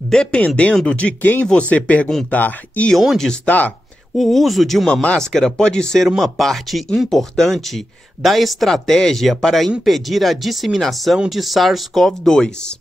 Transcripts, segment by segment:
Dependendo de quem você perguntar e onde está, o uso de uma máscara pode ser uma parte importante da estratégia para impedir a disseminação de SARS-CoV-2.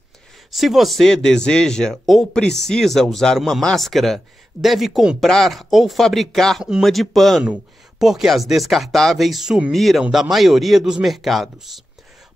Se você deseja ou precisa usar uma máscara, deve comprar ou fabricar uma de pano, porque as descartáveis sumiram da maioria dos mercados.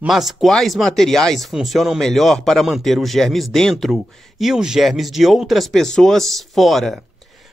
Mas quais materiais funcionam melhor para manter os germes dentro e os germes de outras pessoas fora?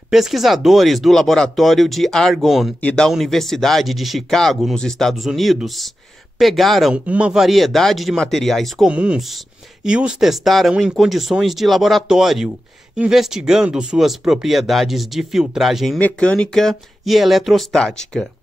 Pesquisadores do laboratório de Argonne e da Universidade de Chicago, nos Estados Unidos, pegaram uma variedade de materiais comuns e os testaram em condições de laboratório, investigando suas propriedades de filtragem mecânica e eletrostática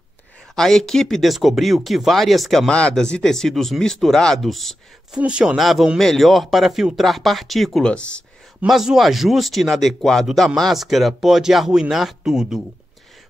a equipe descobriu que várias camadas e tecidos misturados funcionavam melhor para filtrar partículas, mas o ajuste inadequado da máscara pode arruinar tudo.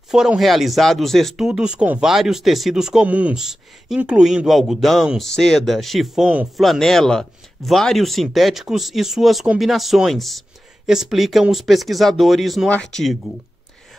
Foram realizados estudos com vários tecidos comuns, incluindo algodão, seda, chifon, flanela, vários sintéticos e suas combinações, explicam os pesquisadores no artigo.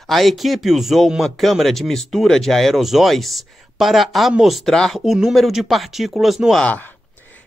A equipe usou uma câmara de mistura de aerosóis para amostrar o número de partículas no ar.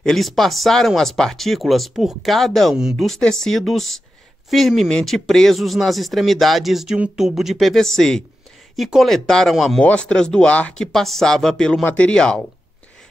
Eles passaram as partículas por cada um dos tecidos firmemente presos nas extremidades de um tubo de PVC e coletaram amostras do ar que passava pelo material.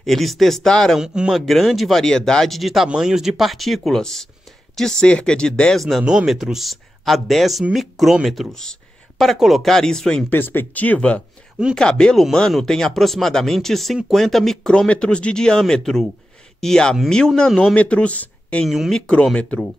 Eles testaram uma grande variedade de tamanhos de partículas, de cerca de 10 nanômetros a 10 micrômetros, para colocar isso em perspectiva, um cabelo humano tem aproximadamente 50 micrômetros de diâmetro e a mil nanômetros em um micrômetro.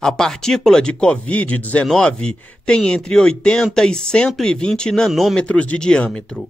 A partícula de Covid-19 tem entre 80 e 120 nanômetros de diâmetro.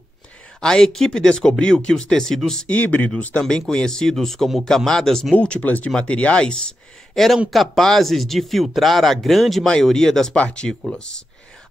A equipe descobriu que os tecidos híbridos, também conhecidos como camadas múltiplas de materiais, eram capazes de filtrar a grande maioria das partículas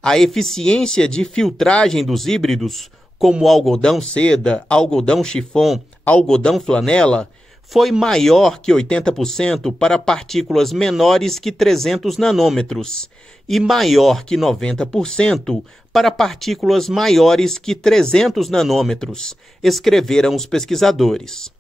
a eficiência de filtragem dos híbridos, como algodão seda, algodão chifon, algodão flanela, foi maior que 80% para partículas menores que 300 nanômetros e maior que 90% para partículas maiores que 300 nanômetros, escreveram os pesquisadores.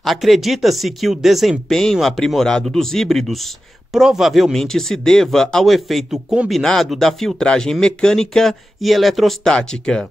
Acredita-se que o desempenho aprimorado dos híbridos provavelmente se deva ao efeito combinado da filtragem mecânica e eletrostática.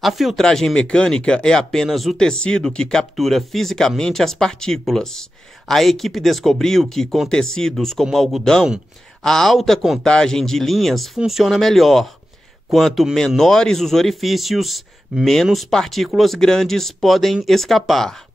A filtragem mecânica é apenas o tecido que captura fisicamente as partículas. A equipe descobriu que, com tecidos como algodão, a alta contagem de linhas funciona melhor. Quanto menores os orifícios, menos partículas grandes podem escapar.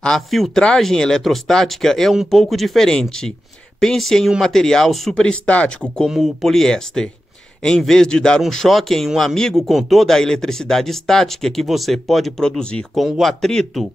A filtragem eletrostática é um pouco diferente. Pense em um material superestático, como o poliéster. Em vez de dar um choque em um amigo com toda a eletricidade estática que você pode produzir com o atrito,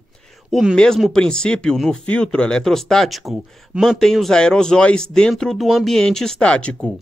o mesmo princípio no filtro eletrostático mantém os aerosóis dentro do ambiente estático.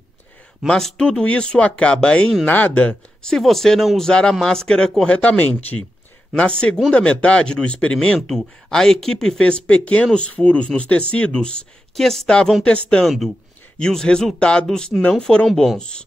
Mas tudo isso acaba em nada se você não usar a máscara corretamente. Na segunda metade do experimento, a equipe fez pequenos furos nos tecidos que estavam testando e os resultados não foram bons.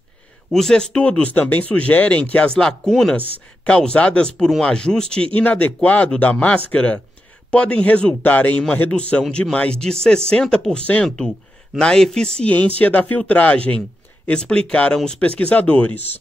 Os estudos também sugerem que as lacunas causadas por um ajuste inadequado da máscara podem resultar em uma redução de mais de 60% na eficiência da filtragem, explicaram os pesquisadores.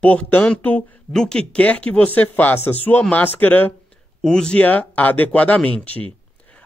Portanto, do que quer que você faça sua máscara, use-a adequadamente.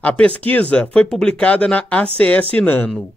A pesquisa foi publicada na ACS Nano.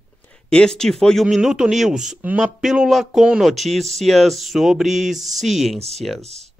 Este foi o Minuto News, uma pílula com notícias sobre ciências.